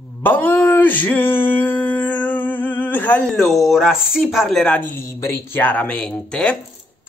Bonjour! Allora, si parlerà di libri, chiaramente.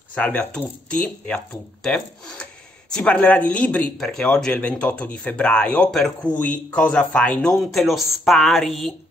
Salve a tutti e a tutte. Si parlerà di libri perché oggi è il 28 di febbraio, per cui cosa fai? Non te lo spari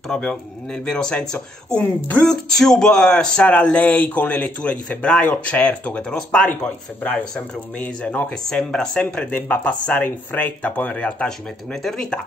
proprio nel vero senso, un booktuber sarà lei con le letture di febbraio, certo che te lo spari, poi febbraio è sempre un mese, no? Che sembra sempre debba passare in fretta, poi in realtà ci mette un'eternità.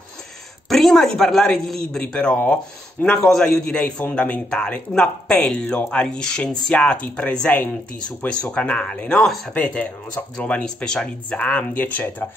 Prima di parlare di libri, però, una cosa io direi fondamentale, un appello agli scienziati presenti su questo canale, no? Sapete, non so, giovani specializzanti, eccetera.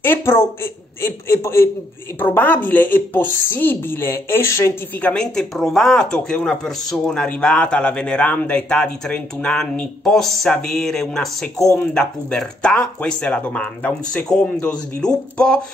È, pro, è, è, è, probabile, è possibile, è scientificamente provato che una persona arrivata alla veneranda età di 31 anni possa avere una seconda pubertà? Questa è la domanda, un secondo sviluppo?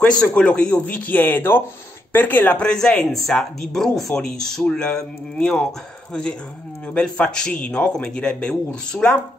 Questo è quello che io vi chiedo perché la presenza di brufoli sul mio, così, mio bel faccino, come direbbe Ursula,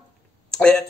eh,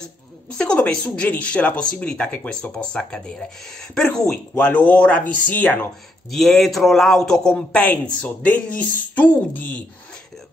secondo me suggerisce la possibilità che questo possa accadere. Per cui, qualora vi siano dietro l'autocompenso degli studi eh,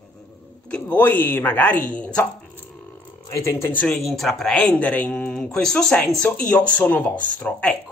che voi magari, insomma, avete intenzione di intraprendere in questo senso, io sono vostro. Ecco.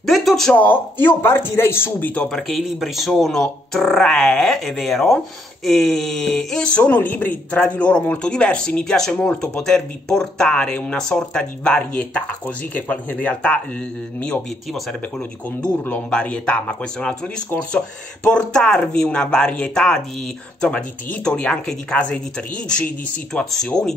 Detto ciò, io partirei subito perché i libri sono tre, è vero, e, e, sono libri tra di loro molto diversi. Mi piace molto potervi portare una sorta di varietà, così che in realtà il mio obiettivo sarebbe quello di condurlo in varietà, ma questo è un altro discorso. Portarvi una varietà di, insomma, di titoli, anche di case editrici, di situazioni,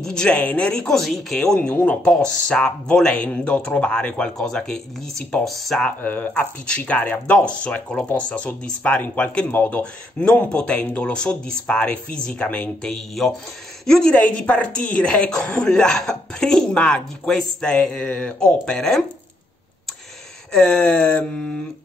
di generi, così che ognuno possa, volendo, trovare qualcosa che gli si possa eh, appiccicare addosso, ecco, lo possa soddisfare in qualche modo, non potendolo soddisfare soddisfare fisicamente io. Io direi di partire con la prima di queste eh, opere. Ehm,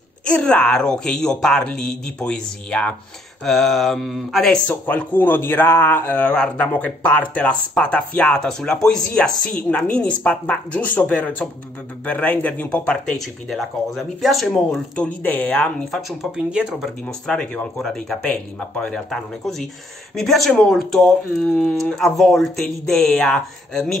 è raro che io parli di poesia. Um, adesso qualcuno dirà, uh, guarda mo che parte la spatafiata sulla poesia, sì, una mini spat, ma giusto per, insomma, per rendervi un po' partecipi della cosa. Mi piace molto l'idea, mi faccio un po' più indietro per dimostrare che ho ancora dei capelli, ma poi in realtà non è così. Mi piace molto mh, mm, a volte l'idea, eh, mi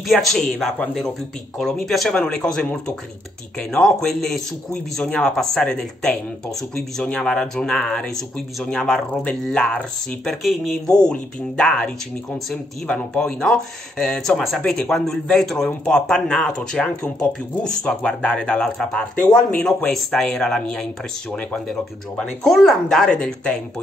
piaceva quando ero più piccolo, mi piacevano le cose molto criptiche, no? Quelle su cui bisognava passare del tempo, su cui bisognava ragionare, su cui bisognava rovellare ribellarsi perché i miei voli pindarici mi consentivano poi, no? Eh, insomma, sapete, quando il vetro è un po' appannato c'è anche un po' più gusto a guardare dall'altra parte, o almeno questa era la mia impressione quando ero più giovane. Con l'andare del tempo,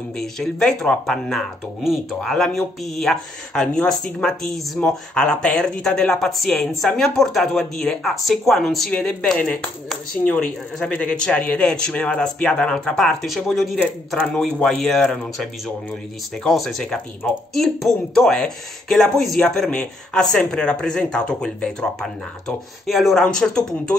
invece, il vetro appannato, unito alla miopia, al mio astigmatismo, alla perdita della pazienza, mi ha portato a dire, ah, se qua non si vede bene, eh, signori, eh, sapete che c'è, arrivederci, me ne vado a spiata un'altra parte, cioè voglio dire, tra noi wire non c'è bisogno di queste cose se capiamo. Il punto è che la poesia per me ha sempre rappresentato quel vetro appannato. E allora a un certo punto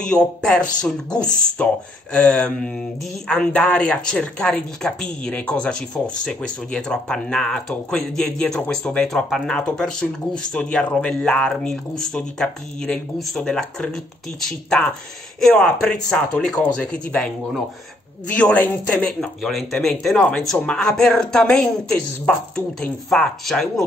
io ho perso il gusto ehm, di andare a cercare di capire cosa ci fosse questo dietro appannato, que- dietro questo vetro appannato, ho perso il gusto di arrovellarmi, il gusto di capire, il gusto della cripticità e ho apprezzato le cose che ti vengono violentemente, no, violentemente no, ma insomma apertamente sbattute in faccia e uno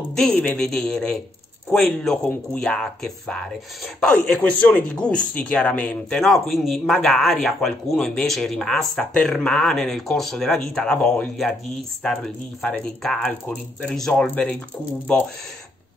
deve vedere quello con cui ha a che fare. Poi è questione di gusti, chiaramente, no? Quindi magari a qualcuno invece è rimasta, permane nel corso della vita la voglia di star lì, fare dei calcoli, risolvere il cubo.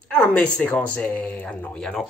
A me queste cose annoiano.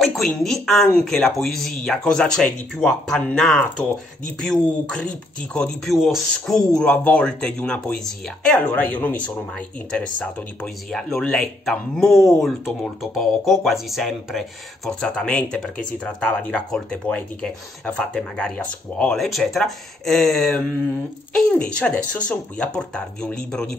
E quindi anche la poesia, cosa c'è di più appannato, di più criptico, di più oscuro a volte di una poesia? E allora io non mi sono mai interessato di poesia, l'ho letta molto molto poco, quasi sempre forzatamente perché si trattava di raccolte poetiche eh, fatte magari a scuola, eccetera. Ehm, e invece adesso sono qui a portarvi un libro di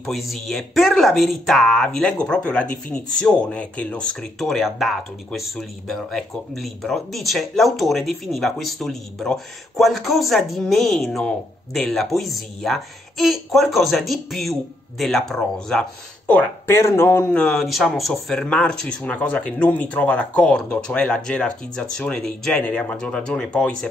poesie. Per la verità, vi leggo proprio la definizione che lo scrittore ha dato di questo libro ecco, libro, dice l'autore definiva questo libro qualcosa di meno della poesia e qualcosa di più della prosa. Ora, per non, diciamo, soffermarci su una cosa che non mi trova d'accordo, cioè la gerarchizzazione dei generi, a maggior ragione poi se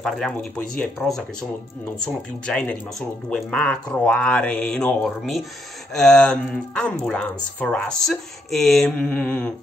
parliamo di poesia e prosa che sono, non sono più generi, ma sono due macro aree enormi, um, Ambulance for Us, e, um,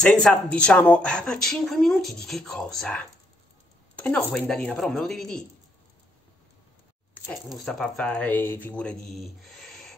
senza, diciamo, ah, ma 5 minuti di che cosa? Eh no, Gwendalina, però me lo devi dire. Eh, non sta a fare figure di...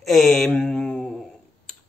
Ehm...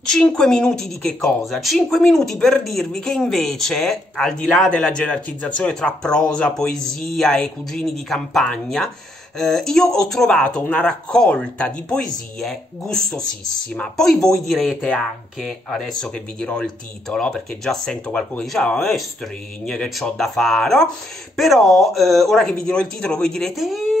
5 minuti di che cosa? 5 minuti per dirvi che invece, al di là della gerarchizzazione tra prosa, poesia e cugini di campagna, eh, io ho trovato una raccolta di poesie gustosissima. Poi voi direte anche, adesso che vi dirò il titolo, perché già sento qualcuno che dice, ah, eh, strigne, che c'ho da fare, no? Però, eh, ora che vi dirò il titolo, voi direte, eh,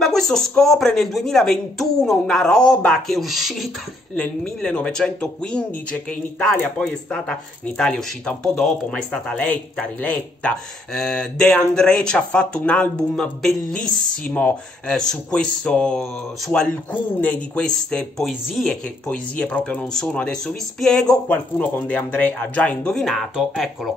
ma questo scopre nel 2021 una roba che è uscita nel 1915 e che in Italia poi è stata, in Italia è uscita un po' dopo, ma è stata letta, riletta. Eh, De André ci ha fatto un album bellissimo eh, su questo, su alcune di queste poesie, che poesie proprio non sono, adesso vi spiego. Qualcuno con De André ha già indovinato, eccolo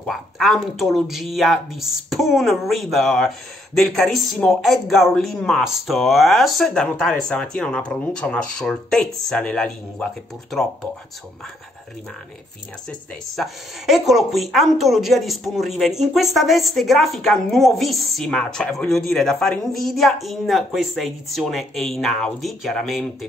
qua. Antologia di Spoon River del carissimo Edgar Lee Masters, da notare stamattina una pronuncia, una scioltezza nella lingua che purtroppo, insomma, rimane fine a se stessa. Eccolo qui, antologia di Spoon Riven, in questa veste grafica nuovissima, cioè voglio dire da fare invidia, in questa edizione Einaudi, chiaramente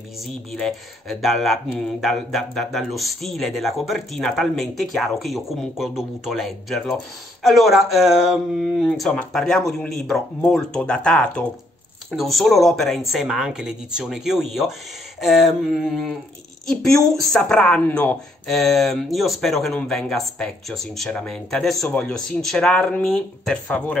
visibile eh, dalla, mh, mm, dal, da, da, dallo stile della copertina, talmente chiaro che io comunque ho dovuto leggerlo. Allora, ehm, insomma, parliamo di un libro molto datato, non solo l'opera in sé ma anche l'edizione che ho io, ehm, i più sapranno, eh, io spero che non venga a specchio sinceramente, adesso voglio sincerarmi, per favore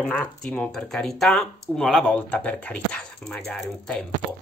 un attimo per carità, uno alla volta per carità, magari un tempo.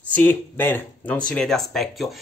Sì, bene, non si vede a specchio.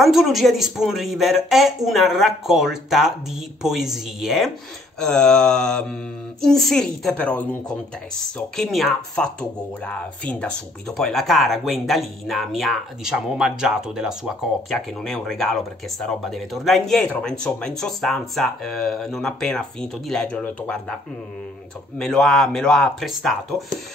Antologia di Spoon River è una raccolta di poesie ehm, inserite però in un contesto che mi ha fatto gola fin da subito. Poi la cara Gwendalina mi ha, diciamo, omaggiato della sua copia, che non è un regalo perché sta roba deve tornare indietro, ma insomma, in sostanza, eh, non appena finito di leggerlo, ho detto, guarda, mm, insomma, me, lo ha, me, lo ha, prestato.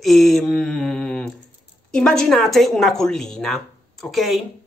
E, mm, immaginate una collina, ok?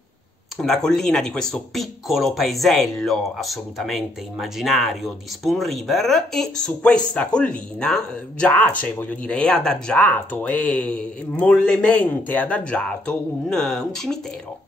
Una collina di questo piccolo paesello assolutamente immaginario di Spoon River e su questa collina eh, giace, voglio dire, è adagiato, è mollemente adagiato un, un cimitero.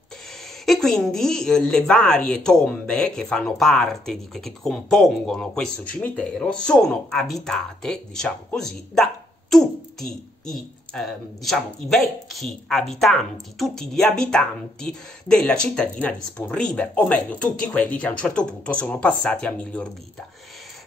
E quindi eh, le varie tombe che fanno parte, di, che compongono questo cimitero, sono abitate, diciamo così, da tutti i Ehm, diciamo, i vecchi abitanti, tutti gli abitanti della cittadina di Spoon River, o meglio, tutti quelli che a un certo punto sono passati a miglior vita.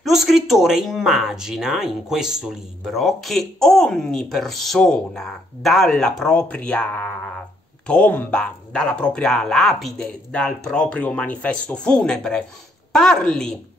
Lo scrittore immagina in questo libro che ogni persona dalla propria tomba, dalla propria lapide, dal proprio manifesto funebre, parli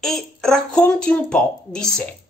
e racconti un po' di sé.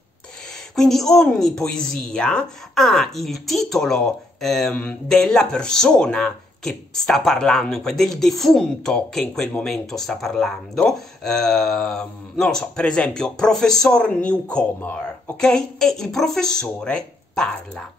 Quindi ogni poesia ha il titolo ehm, della persona che sta parlando, del defunto che in quel momento sta parlando, ehm, non lo so, per esempio, professor Newcomer, ok? E il professore parla.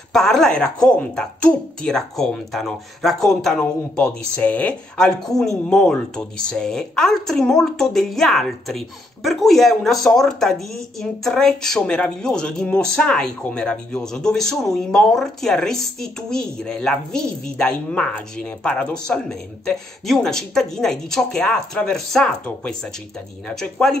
Parla e racconta, tutti raccontano, raccontano un po' di sé, alcuni molto di sé, altri molto degli altri, per cui è una sorta di intreccio meraviglioso, di mosaico meraviglioso, dove sono i morti a restituire la vivida immagine, paradossalmente, di una cittadina e di ciò che ha attraversato questa cittadina, cioè quali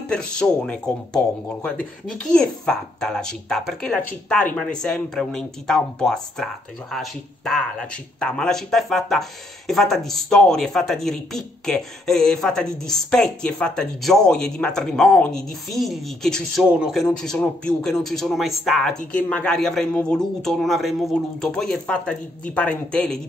persone compongono, di chi è fatta la città, perché la città rimane sempre un'entità un po' astratte, cioè la città, la città, ma la città è fatta, è fatta di storie, è fatta di ripicche, è fatta di dispetti, è fatta di gioie, di matrimoni, di figli che ci sono, che non ci sono più, che non ci sono mai stati, che magari avremmo voluto o non avremmo voluto, poi è fatta di, di parentele, di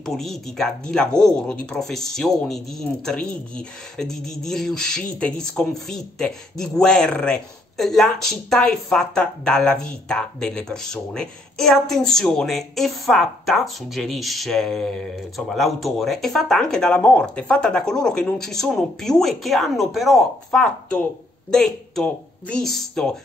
politica, di lavoro, di professioni, di intrighi, di, di, di riuscite, di sconfitte, di guerre, la città è fatta dalla vita delle persone e attenzione, è fatta, suggerisce insomma, l'autore, è fatta anche dalla morte, è fatta da coloro che non ci sono più e che hanno però fatto, detto, visto,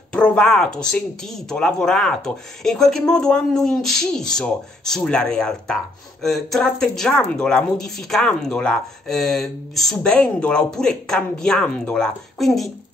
provato, sentito, lavorato e in qualche modo hanno inciso sulla realtà, eh, tratteggiandola, modificandola, eh, subendola oppure cambiandola. Quindi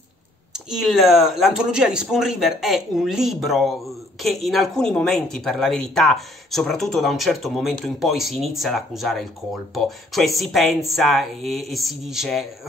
il, l'antologia di Spoon River è un libro che in alcuni momenti, per la verità, soprattutto da un certo momento in poi, si inizia ad accusare il colpo. Cioè si pensa e, e si dice,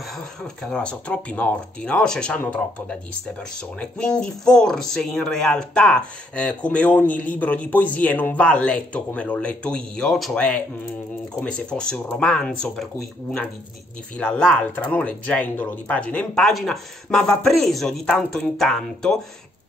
allora sono troppi morti, no? Cioè hanno troppo da dire queste persone. Quindi forse in realtà, eh, come ogni libro di poesie, non va letto come l'ho letto io, cioè mh, mm, come se fosse un romanzo, per cui una di, di, di fila all'altra, no? leggendolo di pagina in pagina, ma va preso di tanto in tanto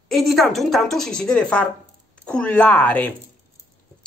e di tanto in tanto ci si deve far cullare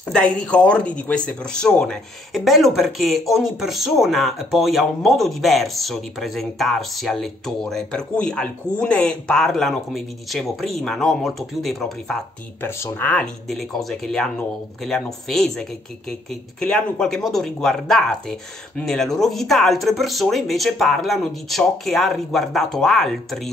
dai ricordi di queste persone. È bello perché ogni persona poi ha un modo diverso di presentarsi al lettore, per cui alcune parlano, come vi dicevo prima, no? molto più dei propri fatti personali, delle cose che le hanno, che le hanno offese, che, che, che, che le hanno in qualche modo riguardate nella loro vita, altre persone invece parlano di ciò che ha riguardato altri,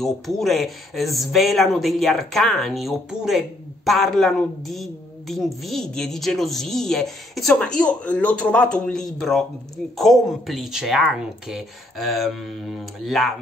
oppure eh, svelano degli arcani, oppure parlano di di invidie, di gelosie. Insomma, io l'ho trovato un libro complice anche um, la,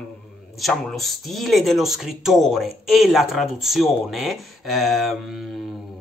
diciamo, lo stile dello scrittore e la traduzione. Um,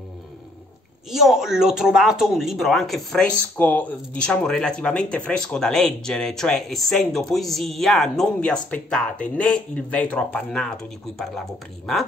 io l'ho trovato un libro anche fresco, diciamo relativamente fresco da leggere, cioè essendo poesia non vi aspettate né il vetro appannato di cui parlavo prima,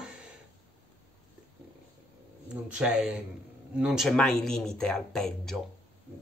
non c'è non c'è mai limite al peggio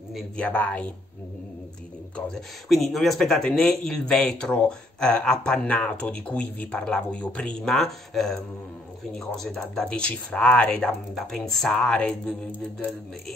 nel via vai mm, di cose. Quindi non vi aspettate né il vetro eh, appannato di cui vi parlavo io prima, ehm, quindi cose da, da decifrare, da, da pensare,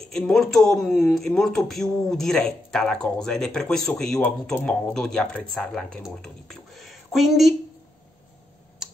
è molto, mm, è molto più diretta la cosa ed è per questo che io ho avuto modo di apprezzarla anche molto di più. Quindi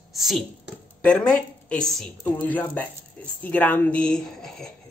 sì, per me è sì. Uno dice, vabbè, sti grandi... Eh,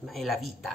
ma è la vita.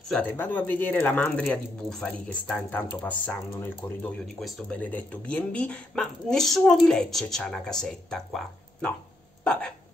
Scusate, vado a vedere la mandria di bufali che sta intanto passando nel corridoio di questo benedetto B&B, ma nessuno di Lecce c'ha una casetta qua. No, vabbè.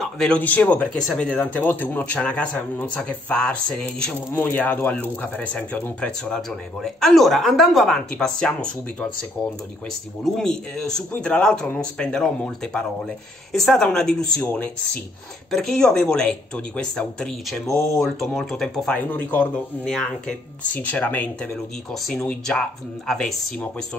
No, ve lo dicevo perché sapete tante volte uno c'ha una casa non sa che farsene, diciamo, mo gliela do a Luca per esempio ad un prezzo ragionevole. Allora, andando avanti passiamo subito al secondo di questi volumi, eh, su cui tra l'altro non spenderò molte parole. È stata una delusione, sì, perché io avevo letto di questa autrice molto molto tempo fa, e non ricordo neanche, sinceramente ve lo dico, se noi già mh, avessimo questo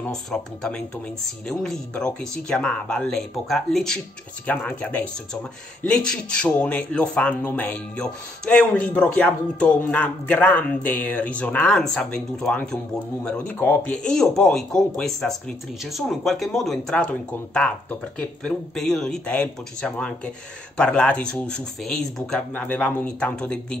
nostro appuntamento mensile, un libro che si chiamava all'epoca, si chiama anche adesso, insomma, le ciccione lo fanno meglio. È un libro che ha avuto una grande risonanza, ha venduto anche un buon numero di copie e io poi con questa scrittrice sono in qualche modo entrato in contatto perché per un periodo di tempo ci siamo anche parlati su, su Facebook, avevamo ogni tanto de, dei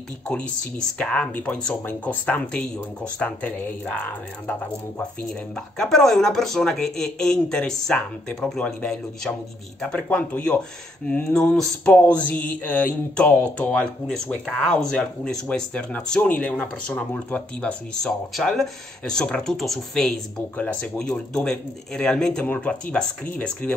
piccolissimi scambi, poi insomma incostante io, incostante lei, era, andata comunque a finire in bacca, però è una persona che è, è interessante proprio a livello diciamo di vita, per quanto io non sposo sposi eh, in toto alcune sue cause, alcune sue esternazioni, lei è una persona molto attiva sui social, eh, soprattutto su Facebook, la seguo io, dove è realmente molto attiva, scrive, scrive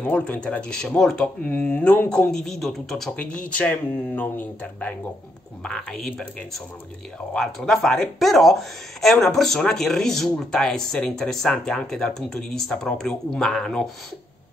molto, interagisce molto, mm, non condivido tutto ciò che dice, non intervengo mai perché insomma voglio dire ho altro da fare però è una persona che risulta essere interessante anche dal punto di vista proprio umano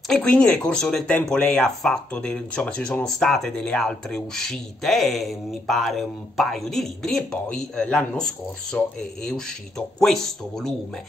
e quindi nel corso del tempo lei ha fatto, del, insomma, ci sono state delle altre uscite, mi pare un paio di libri, e poi eh, l'anno scorso è, è uscito questo volume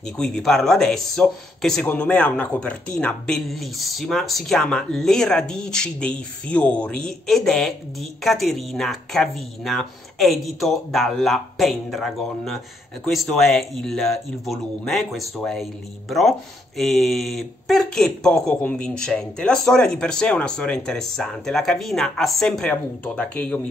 di cui vi parlo adesso, che secondo me ha una copertina bellissima, si chiama Le radici dei fiori ed è di Caterina Cavina, edito dalla Pendragon. Eh, questo è il, il volume, questo è il libro. E perché poco convincente? La storia di per sé è una storia interessante. La Cavina ha sempre avuto, da che io mi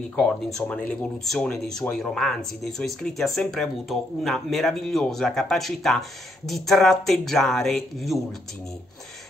ricordi, insomma, nell'evoluzione dei suoi romanzi, dei suoi scritti, ha sempre avuto una meravigliosa capacità di tratteggiare gli ultimi.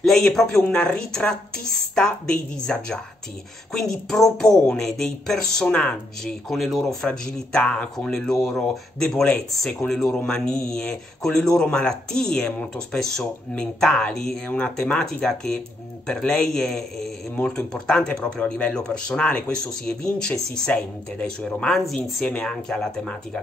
Lei è proprio una ritrattista dei disagiati, quindi propone dei personaggi con le loro fragilità, con le loro debolezze, con le loro manie, con le loro malattie, molto spesso mentali, è una tematica che per lei è, è, molto importante proprio a livello personale, questo si evince e si sente dai suoi romanzi insieme anche alla tematica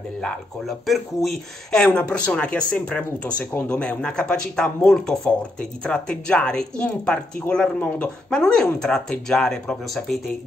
dell'alcol, per cui è una persona che ha sempre avuto, secondo me, una capacità molto forte di tratteggiare in particolar modo, ma non è un tratteggiare proprio, sapete,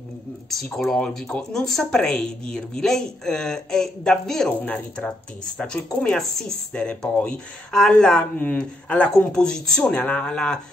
psicologico, non saprei dirvi, lei eh, è davvero una ritrattista, cioè come assistere poi alla, mh, alla composizione, alla,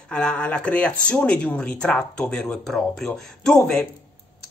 alla, alla creazione di un ritratto vero e proprio, dove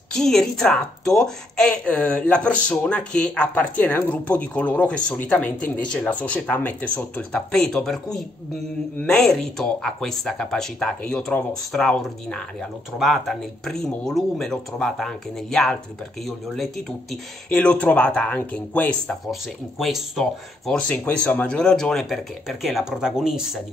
chi è ritratto è eh, la persona che appartiene al gruppo di coloro che solitamente invece la società mette sotto il tappeto, per cui mh, merito a questa capacità che io trovo straordinaria, l'ho trovata nel primo volume, l'ho trovata anche negli altri perché io li ho letti tutti e l'ho trovata anche in questa, forse in questo, forse in questo a maggior ragione perché? Perché la protagonista di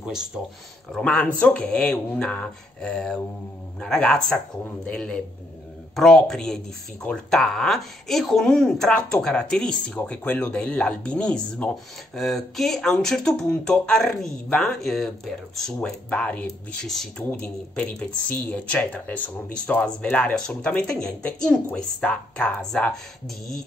questo romanzo che è una, eh, una ragazza con delle proprie difficoltà e con un tratto caratteristico che è quello dell'albinismo eh, che a un certo punto arriva eh, per sue varie vicissitudini, peripezie eccetera, adesso non vi sto a svelare assolutamente niente, in questa casa di...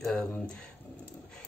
Ehm,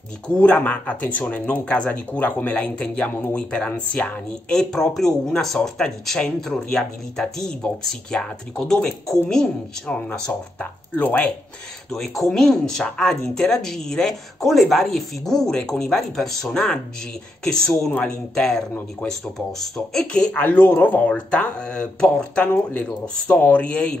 di cura, ma attenzione, non casa di cura come la intendiamo noi per anziani, è proprio una sorta di centro riabilitativo psichiatrico dove comincia una sorta, lo è, dove comincia ad interagire con le varie figure, con i vari personaggi che sono all'interno di questo posto e che a loro volta eh, portano le loro storie, il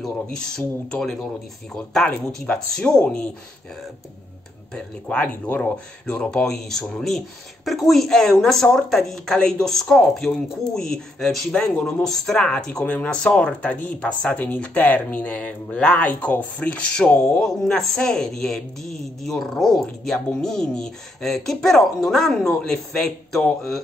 loro vissuto, le loro difficoltà, le motivazioni. Eh, per le quali loro, loro, poi sono lì. Per cui è una sorta di caleidoscopio in cui eh, ci vengono mostrati come una sorta di, passatemi il termine, laico freak show, una serie di, di orrori, di abomini, eh, che però non hanno l'effetto eh,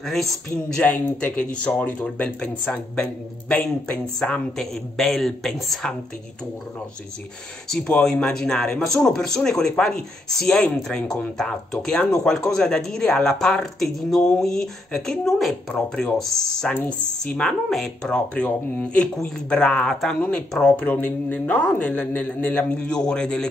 respingente che di solito il bel pensa- ben, ben, pensante e bel pensante di turno si, si, si può immaginare, ma sono persone con le quali si entra in contatto, che hanno qualcosa da dire alla parte di noi eh, che non è proprio sanissima, non è proprio mm, equilibrata, non è proprio nel, no, nel, nel, nella migliore delle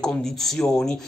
condizioni.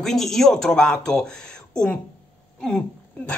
Quindi io ho trovato un, un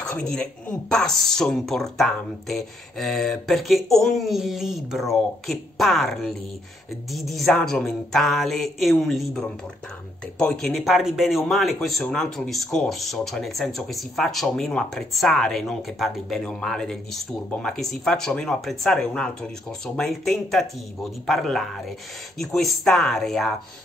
come dire, un passo importante, eh, perché ogni libro che parli di disagio mentale è un libro importante. Poi che ne parli bene o male, questo è un altro discorso, cioè nel senso che si faccia o meno apprezzare, non che parli bene o male del disturbo, ma che si faccia o meno apprezzare è un altro discorso, ma il tentativo di parlare di quest'area,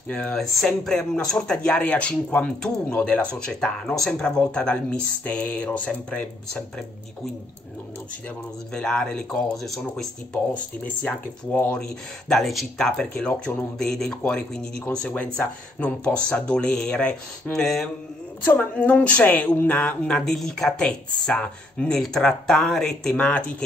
eh, sempre una sorta di area 51 della società, no? sempre avvolta dal mistero, sempre, sempre di cui non, non, si devono svelare le cose, sono questi posti messi anche fuori dalle città perché l'occhio non vede, il cuore quindi di conseguenza non possa dolere. Eh, insomma, non c'è una, una, delicatezza nel trattare tematiche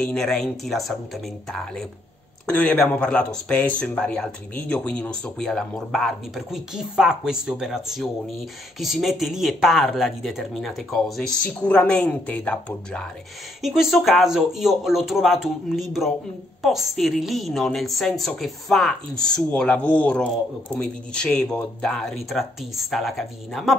inerenti alla salute mentale. Noi ne abbiamo parlato spesso in vari altri video, quindi non sto qui ad ammorbarvi, per cui chi fa queste operazioni, chi si mette lì e parla di determinate cose, sicuramente è da appoggiare. In questo caso io l'ho trovato un libro un po' sterilino, nel senso che fa il suo lavoro, come vi dicevo, da ritrattista alla cavina, ma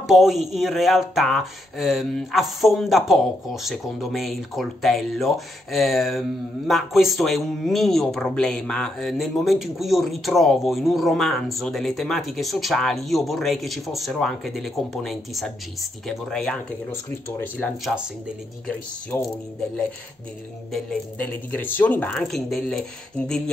poi in realtà ehm, affonda poco, secondo me, il coltello, ehm, ma questo è un mio problema problema eh, nel momento in cui io ritrovo in un romanzo delle tematiche sociali, io vorrei che ci fossero anche delle componenti saggistiche, vorrei anche che lo scrittore si lanciasse in delle digressioni, in delle, in delle, delle digressioni, ma anche in, delle, in, degli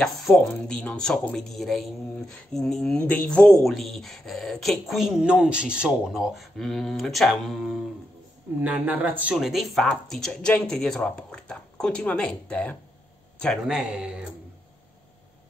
affondi, non so come dire, in, in dei voli eh, che qui non ci sono. Mm, c'è un, una narrazione dei fatti, cioè gente dietro la porta, continuamente, eh? Cioè non è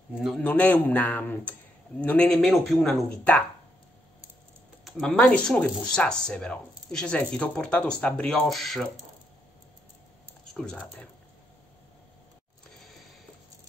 no, non è una non è nemmeno più una novità. Ma mai nessuno che bussasse però. Dice senti ti ho portato sta brioche. Scusate.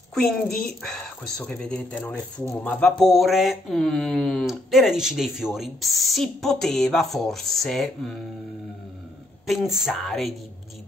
Quindi, questo che vedete non è fumo ma vapore, mm, le radici dei fiori. Si poteva forse mm, pensare di, di,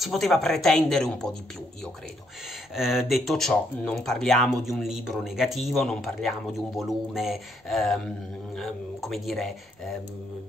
si poteva pretendere un po' di più, io credo. Eh, detto ciò, non parliamo di un libro negativo, non parliamo di un volume, ehm, come dire, ehm,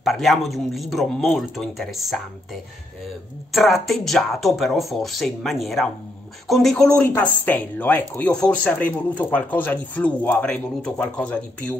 parliamo di un libro molto interessante, eh, tratteggiato però forse in maniera un con dei colori pastello, ecco, io forse avrei voluto qualcosa di fluo, avrei voluto qualcosa di più,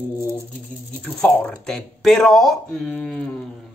di, di, di più forte, però... Mm,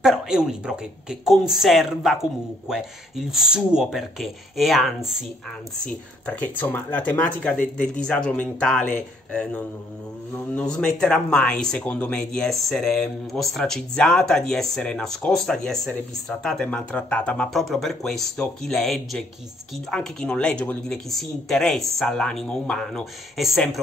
però è un libro che, che, conserva comunque il suo perché e anzi, anzi, perché insomma la tematica de, del disagio mentale eh, non, non, non, smetterà mai secondo me di essere mm, ostracizzata, di essere nascosta, di essere bistrattata e maltrattata, ma proprio per questo chi legge, chi, chi, anche chi non legge, voglio dire chi si interessa all'animo umano è sempre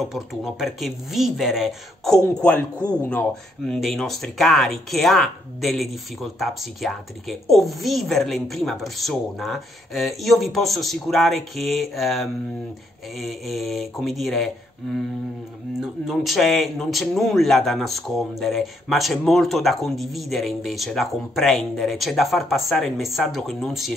opportuno perché vivere con qualcuno mh, mm, dei nostri cari che ha delle difficoltà psichiatriche o viverle in prima persona, eh, io vi posso assicurare che, ehm, è, è, come dire, mh, mm, non, c'è, non c'è nulla da nascondere, ma c'è molto da condividere invece, da comprendere, c'è da far passare il messaggio che non si è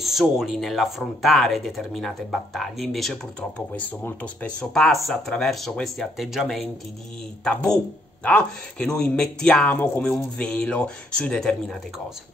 soli nell'affrontare determinate battaglie, invece purtroppo questo molto spesso passa attraverso questi atteggiamenti di tabù no? che noi mettiamo come un velo su determinate cose.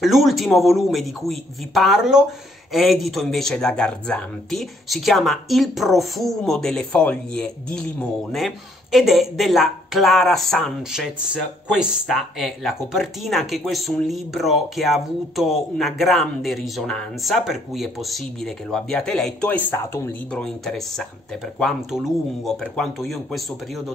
L'ultimo volume di cui vi parlo edito invece da Garzanti, si chiama Il profumo delle foglie di limone ed è della Clara Sanchez. Questa è la copertina, anche questo è un libro che ha avuto una grande risonanza, per cui è possibile che lo abbiate letto, è stato un libro interessante, per quanto lungo, per quanto io in questo periodo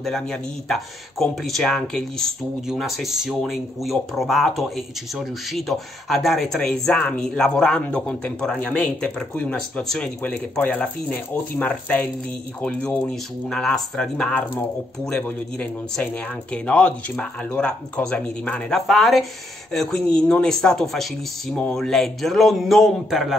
della mia vita, complice anche gli studi, una sessione in cui ho provato e ci sono riuscito a dare tre esami lavorando contemporaneamente, per cui una situazione di quelle che poi alla fine o ti martelli i coglioni su una lastra di marmo oppure voglio dire non sai neanche no, dici ma allora cosa mi rimane da fare? Eh, quindi non è stato facilissimo leggerlo, non per la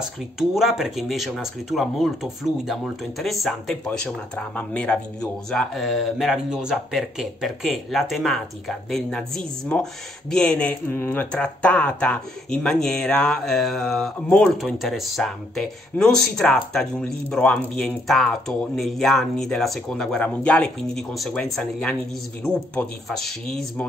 scrittura, perché invece è una scrittura molto fluida, molto interessante, e poi c'è una trama meravigliosa. Eh, meravigliosa perché? Perché la tematica del nazismo viene mh, mm, trattata in maniera eh, molto interessante. Non si tratta di un libro ambientato negli anni della seconda guerra mondiale, quindi di conseguenza negli anni di sviluppo di fascismo,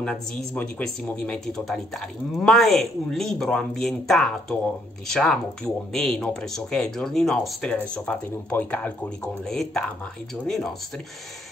nazismo e di questi movimenti totalitari, ma è un libro ambientato, diciamo più o meno pressoché ai giorni nostri, adesso fatevi un po' i calcoli con le età, ma ai giorni nostri,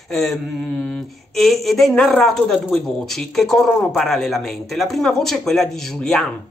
ehm, ed è narrato da due voci che corrono parallelamente. La prima voce è quella di Julian,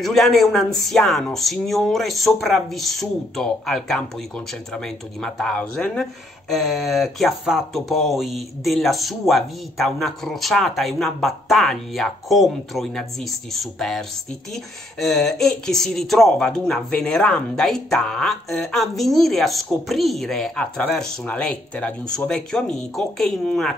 Giuliano è un anziano signore sopravvissuto al campo di concentramento di Mauthausen eh, che ha fatto poi della sua vita una crociata e una battaglia contro i nazisti superstiti eh, e che si ritrova ad una veneranda età eh, a venire a scoprire attraverso una lettera di un suo vecchio amico che in una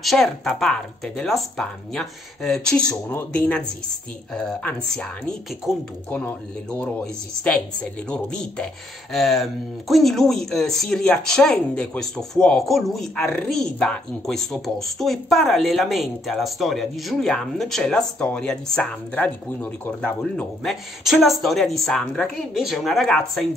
certa parte della Spagna eh, ci sono dei nazisti eh, anziani che conducono le loro esistenze, le loro vite. Ehm, quindi lui si riaccende questo fuoco poco lui arriva in questo posto e parallelamente alla storia di Julian c'è la storia di Sandra, di cui non ricordavo il nome, c'è la storia di Sandra che invece è una ragazza in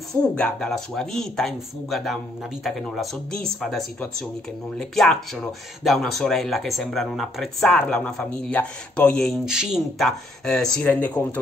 fuga dalla sua vita, in fuga da una vita che non la soddisfa, da situazioni che non le piacciono, da una sorella che sembra non apprezzarla, una famiglia poi è incinta, eh, si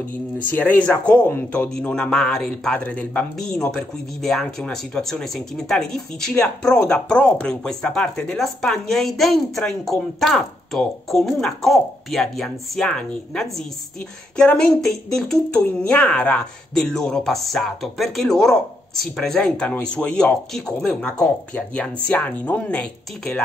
di, si è resa conto di non amare il padre del bambino, per cui vive anche una situazione sentimentale difficile, approda proprio in questa parte della Spagna ed entra in contatto con una coppia di anziani nazisti chiaramente del tutto ignara del loro passato, perché loro si presentano ai suoi occhi come una coppia di anziani non netti che la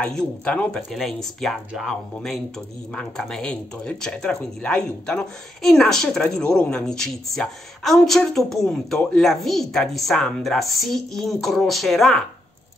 aiutano, perché lei in spiaggia ha un momento di mancamento, eccetera, quindi la aiutano e nasce tra di loro un'amicizia. A un certo punto la vita di Sandra si incrocerà,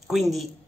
quindi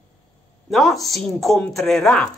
no? si incontrerà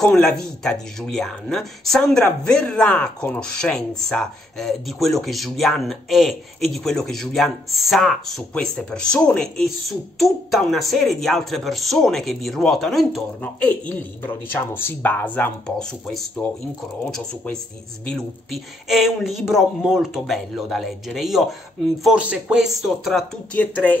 con la vita di Julian, Sandra verrà a conoscenza eh, di quello che Julian è e di quello che Julian sa su queste persone e su tutta una serie di altre persone che vi ruotano intorno e il libro, diciamo, si basa un po' su questo incrocio, su questi sviluppi. È un libro molto bello da leggere. Io mh, forse questo tra tutti e tre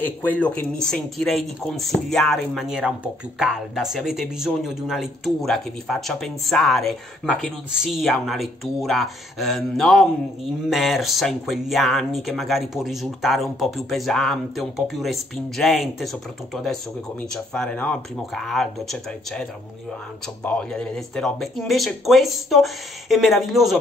è quello che mi sentirei di consigliare in maniera un po' più calda. Se avete bisogno di una lettura che vi faccia pensare, ma che non sia una lettura eh, no, immersa in quegli anni, che magari può risultare un po' più pesante, un po' più respingente, soprattutto adesso che comincia a fare no, il primo caldo, eccetera, eccetera. Non ho voglia di vedere queste robe. Invece questo è meraviglioso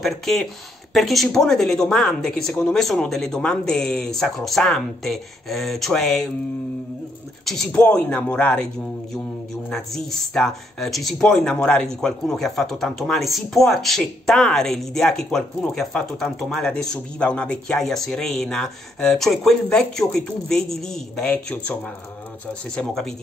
perché perché ci pone delle domande che secondo me sono delle domande sacrosante, eh, cioè mh, mm, ci si può innamorare di un, di un, di un nazista, eh, ci si può innamorare di qualcuno che ha fatto tanto male, si può accettare l'idea che qualcuno che ha fatto tanto male adesso viva una vecchiaia serena, eh, cioè quel vecchio che tu vedi lì, vecchio insomma se siamo capiti,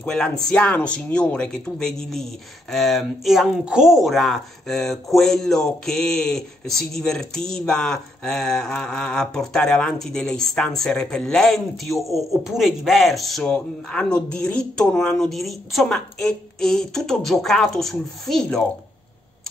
quell'anziano signore che tu vedi lì ehm, è ancora eh, quello che si divertiva eh, a, a, portare avanti delle istanze repellenti o, oppure diverso, hanno diritto o non hanno diritto, insomma è, è tutto giocato sul filo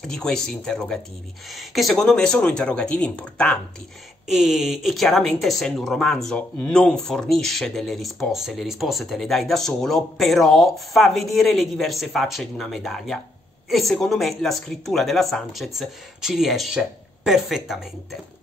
di questi interrogativi, che secondo me sono interrogativi importanti e, e, chiaramente essendo un romanzo non fornisce delle risposte, le risposte te le dai da solo, però fa vedere le diverse facce di una medaglia e secondo me la scrittura della Sanchez ci riesce perfettamente.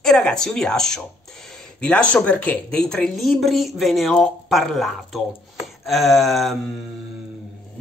E ragazzi io vi lascio, vi lascio perché dei tre libri ve ne ho parlato. Um,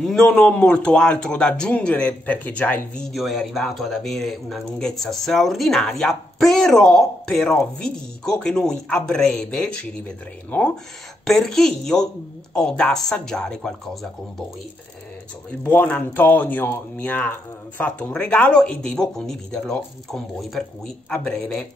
non ho molto altro da aggiungere perché già il video è arrivato ad avere una lunghezza straordinaria, però, però vi dico che noi a breve ci rivedremo perché io ho da assaggiare qualcosa con voi. Eh, insomma, il buon Antonio mi ha eh, fatto un regalo e devo condividerlo con voi, per cui a breve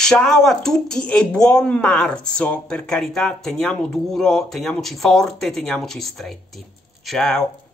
Ciao a tutti e buon marzo, per carità teniamo duro, teniamoci forte, teniamoci stretti. Ciao!